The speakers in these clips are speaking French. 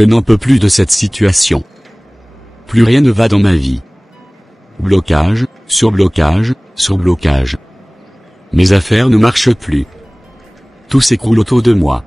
Je n'en peux plus de cette situation. Plus rien ne va dans ma vie. Blocage, surblocage, surblocage. Mes affaires ne marchent plus. Tout s'écroule autour de moi.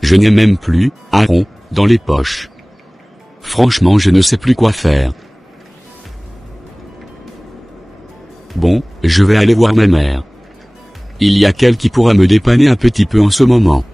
Je n'ai même plus, un rond, dans les poches. Franchement je ne sais plus quoi faire. Bon, je vais aller voir ma mère. Il y a qu'elle qui pourra me dépanner un petit peu en ce moment.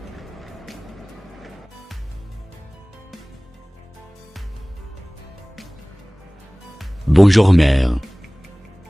Bonjour mère.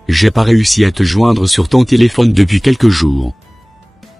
J'ai pas réussi à te joindre sur ton téléphone depuis quelques jours.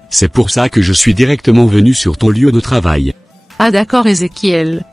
C'est pour ça que je suis directement venu sur ton lieu de travail. Ah d'accord Ézéchiel.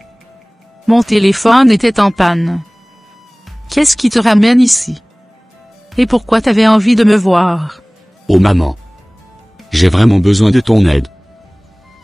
Mon téléphone était en panne. Qu'est-ce qui te ramène ici? Et pourquoi t'avais envie de me voir? Oh maman. J'ai vraiment besoin de ton aide.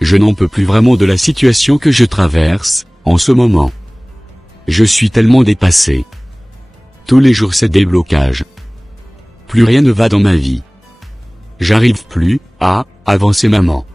Je n'en peux plus vraiment de la situation que je traverse, en ce moment. Je suis tellement dépassé. Tous les jours c'est des blocages. Plus rien ne va dans ma vie. J'arrive plus, à, avancer maman.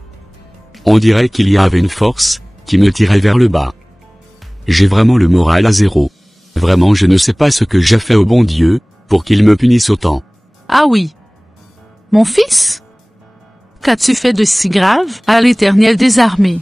On dirait qu'il y avait une force, qui me tirait vers le bas. J'ai vraiment le moral à zéro. Vraiment je ne sais pas ce que j'ai fait au bon Dieu, pour qu'il me punisse autant. Ah oui. Mon fils Qu'as-tu fait de si grave à l'éternel des armées?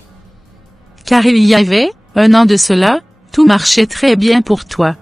Car il y avait, un an de cela, tout marchait très bien pour toi.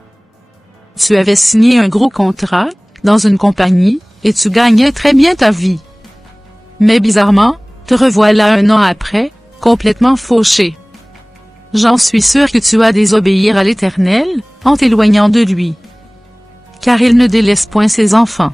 Tu avais signé un gros contrat, dans une compagnie, et tu gagnais très bien ta vie. Mais bizarrement, te revoilà un an après, complètement fauché. J'en suis sûr que tu as désobéir à l'Éternel, en t'éloignant de lui. Car il ne délaisse point ses enfants.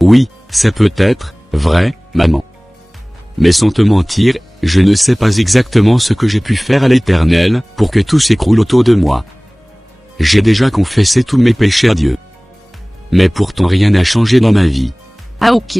Oui, c'est peut-être, vrai, maman. Mais sans te mentir, je ne sais pas exactement ce que j'ai pu faire à l'Éternel, pour que tout s'écroule autour de moi. J'ai déjà confessé tous mes péchés à Dieu. Mais pourtant rien n'a changé dans ma vie. Ah ok.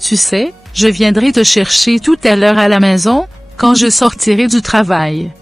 Tu sais, je viendrai te chercher tout à l'heure à la maison, quand je sortirai du travail.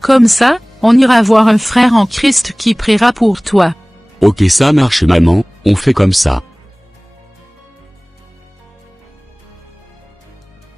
Comme ça, on ira voir un frère en Christ qui priera pour toi. Ok ça marche maman, on fait comme ça.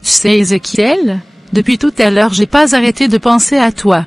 Tu sais Ézéchiel, depuis tout à l'heure j'ai pas arrêté de penser à toi.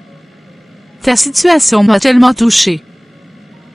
Ta situation m'a tellement touché.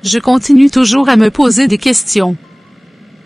Je continue toujours à me poser des questions.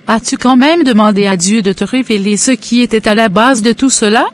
As-tu quand même demandé à Dieu de te révéler ce qui était à la base de tout cela?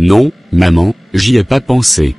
Non, maman, j'y ai pas pensé.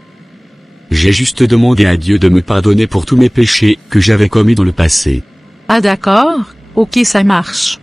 J'ai juste demandé à Dieu de me pardonner pour tous mes péchés que j'avais commis dans le passé. Ah d'accord, ok ça marche.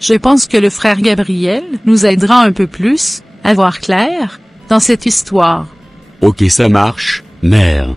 Je pense que le frère Gabriel nous aidera un peu plus, à voir clair, dans cette histoire. Ok ça marche, mère.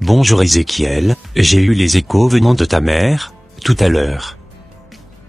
Bonjour Ézéchiel, j'ai eu les échos venant de ta mère, tout à l'heure.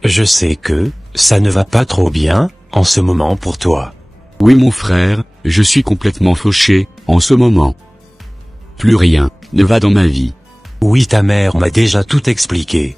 Je sais que, ça ne va pas trop bien, en ce moment pour toi. Oui mon frère, je suis complètement fauché, en ce moment. Plus rien, ne va dans ma vie. Oui ta mère m'a déjà tout expliqué.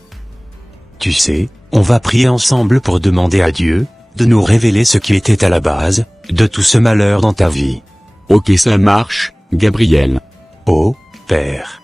Tu sais, on va prier ensemble pour demander à Dieu, de nous révéler ce qui était à la base, de tout ce malheur dans ta vie. Ok ça marche, Gabriel. Oh, Père.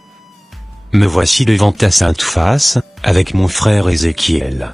Me voici devant ta sainte face, avec mon frère Ézéchiel.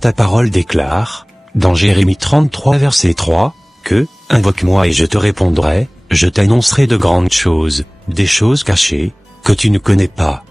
Ta parole déclare, dans Jérémie 33 verset 3, que, invoque-moi et je te répondrai, je t'annoncerai de grandes choses, des choses cachées, que tu ne connais pas.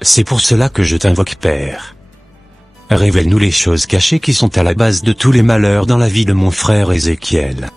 C'est pour cela que je t'invoque Père. Révèle-nous les choses cachées qui sont à la base de tous les malheurs dans la vie de mon frère Ézéchiel.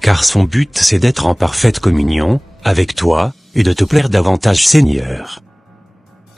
Car son but c'est d'être en parfaite communion, avec toi, et de te plaire davantage Seigneur.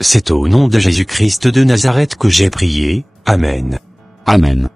C'est au nom de Jésus-Christ de Nazareth que j'ai prié, Amen. Amen.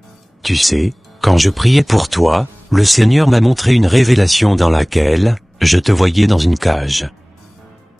Tu sais, quand je priais pour toi, le Seigneur m'a montré une révélation dans laquelle, je te voyais dans une cage.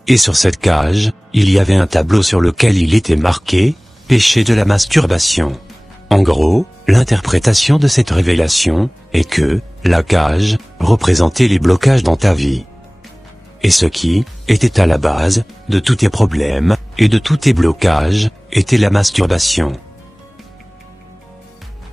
Et sur cette cage, il y avait un tableau sur lequel il était marqué, péché de la masturbation. En gros, l'interprétation de cette révélation, est que, la cage, représentait les blocages dans ta vie. Et ce qui, était à la base, de tous tes problèmes, et de tous tes blocages, était la masturbation.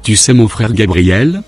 Tu sais mon frère Gabriel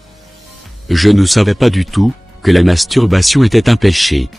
Je ne savais pas du tout, que la masturbation était un péché.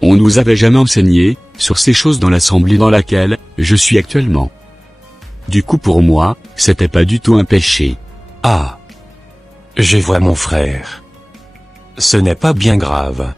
On nous avait jamais enseigné, sur ces choses dans l'assemblée dans laquelle, je suis actuellement. Du coup pour moi, c'était pas du tout un péché. Ah je vois mon frère. Ce n'est pas bien grave.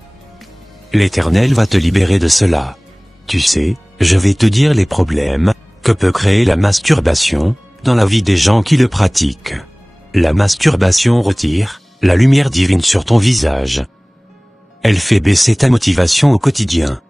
L'Éternel va te libérer de cela. Tu sais, je vais te dire les problèmes que peut créer la masturbation dans la vie des gens qui le pratiquent. La masturbation retire la lumière divine sur ton visage. Elle fait baisser ta motivation au quotidien.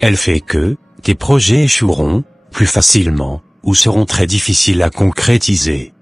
Elle fait que tes projets échoueront plus facilement ou seront très difficiles à concrétiser.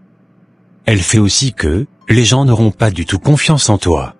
Elle fait aussi que les gens n'auront pas du tout confiance en toi.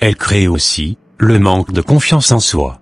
Elle crée aussi le manque de confiance en soi.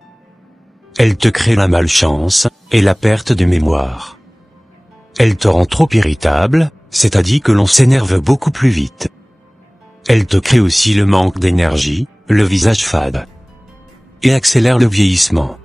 Elle te crée la malchance et la perte de mémoire. Elle te rend trop irritable, c'est-à-dire que l'on s'énerve beaucoup plus vite. Elle te crée aussi le manque d'énergie, le visage fade. Et accélère le vieillissement.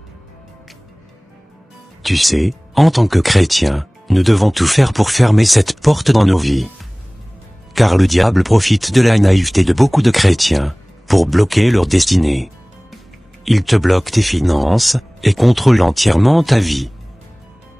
Tu sais, en tant que chrétien, nous devons tout faire pour fermer cette porte dans nos vies. Car le diable profite de la naïveté de beaucoup de chrétiens, pour bloquer leur destinée. Il te bloque tes finances, et contrôle entièrement ta vie.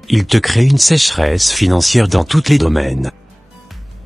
Il te crée une sécheresse financière dans tous les domaines.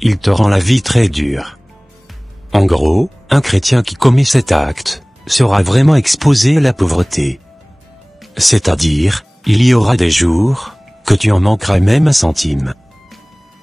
Il te rend la vie très dure. En gros, un chrétien qui commet cet acte, sera vraiment exposé à la pauvreté. C'est-à-dire, il y aura des jours, que tu en manqueras même un centime.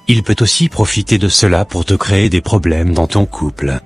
Il peut aussi profiter de cela pour te créer des problèmes dans ton couple.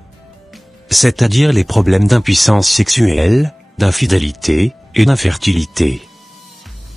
C'est-à-dire les problèmes d'impuissance sexuelle, d'infidélité, et d'infertilité.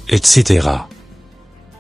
Etc.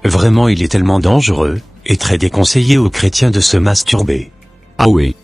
Vraiment il est tellement dangereux, et très déconseillé aux chrétiens de se masturber. Ah oui.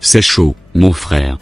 C'est chaud, mon frère.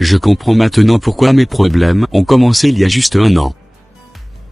Je comprends maintenant pourquoi mes problèmes ont commencé il y a juste un an.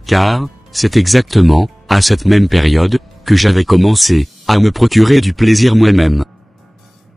Car, c'est exactement, à cette même période, que j'avais commencé, à me procurer du plaisir moi-même.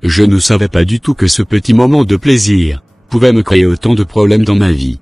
Je ne savais pas du tout que ce petit moment de plaisir, pouvait me créer autant de problèmes dans ma vie.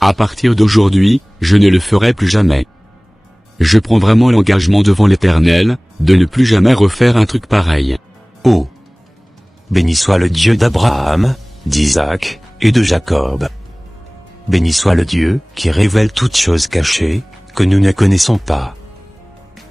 À partir d'aujourd'hui, je ne le ferai plus jamais. Je prends vraiment l'engagement devant l'Éternel, de ne plus jamais refaire un truc pareil. Oh Béni soit le Dieu d'Abraham, d'Isaac, et de Jacob. Béni soit le Dieu, qui révèle toutes choses cachées, que nous ne connaissons pas.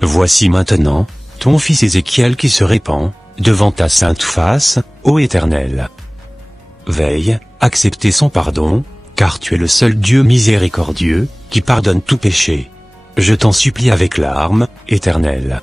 Voici maintenant, ton fils Ézéchiel qui se répand, devant ta sainte face, ô Éternel. Veille, accepter son pardon, car tu es le seul Dieu miséricordieux, qui pardonne tout péché. Je t'en supplie avec larmes, Éternel.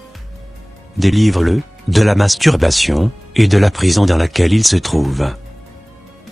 Délivre-le, de la masturbation, et de la prison dans laquelle il se trouve.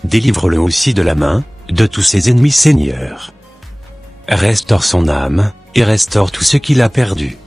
Délivre-le aussi de la main, de tous ses ennemis Seigneur. Restaure son âme, et restaure tout ce qu'il a perdu.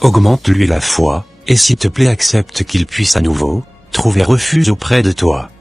Augmente-lui la foi, et s'il te plaît accepte qu'il puisse à nouveau, trouver refuge auprès de toi.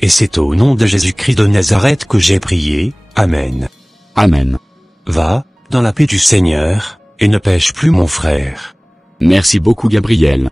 Et c'est au nom de Jésus-Christ de Nazareth que j'ai prié, Amen. Amen. Va, dans la paix du Seigneur, et ne pêche plus mon frère. Merci beaucoup Gabriel.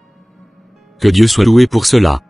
Que Dieu soit loué pour cela.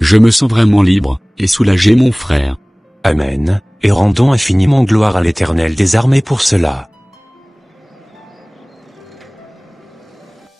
Je me sens vraiment libre, et soulagé mon frère. Amen, et rendons infiniment gloire à l'Éternel des armées pour cela.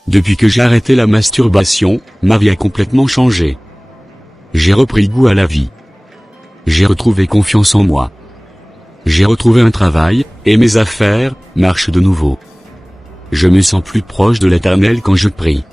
Depuis que j'ai arrêté la masturbation, ma vie a complètement changé. J'ai repris goût à la vie. J'ai retrouvé confiance en moi. J'ai retrouvé un travail, et mes affaires, marchent de nouveau. Je me sens plus proche de l'éternel quand je prie.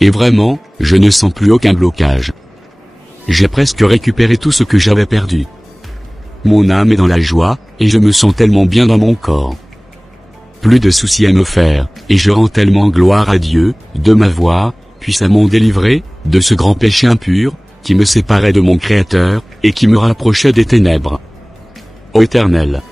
Et vraiment, je ne sens plus aucun blocage. J'ai presque récupéré tout ce que j'avais perdu. Mon âme est dans la joie, et je me sens tellement bien dans mon corps. Plus de soucis à me faire, et je rends tellement gloire à Dieu, de m'avoir, puissamment délivré, de ce grand péché impur, qui me séparait de mon Créateur, et qui me rapprochait des ténèbres. Ô Éternel,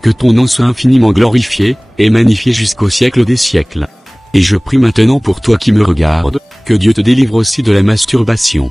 que ton nom soit infiniment glorifié, et magnifié jusqu'au siècle des siècles. Et je prie maintenant pour toi qui me regardes, que Dieu te délivre aussi de la masturbation.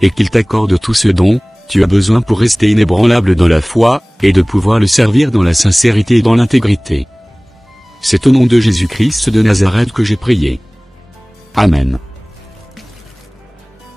Et qu'il t'accorde tout ce dont tu as besoin pour rester inébranlable dans la foi, et de pouvoir le servir dans la sincérité et dans l'intégrité. C'est au nom de Jésus-Christ de Nazareth que j'ai prié. Amen.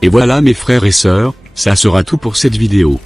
Et voilà mes frères et sœurs, ça sera tout pour cette vidéo.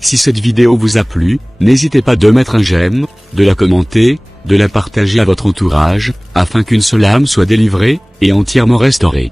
Si cette vidéo vous a plu, n'hésitez pas de mettre un j'aime, de la commenter, de la partager à votre entourage, afin qu'une seule âme soit délivrée, et entièrement restaurée.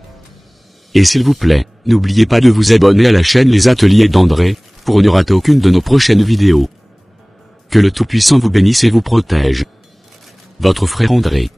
Et s'il vous plaît, n'oubliez pas de vous abonner à la chaîne Les Ateliers d'André, pour ne rater aucune de nos prochaines vidéos. Que le Tout-Puissant vous bénisse et vous protège. Votre frère André.